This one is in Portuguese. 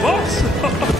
Nossa!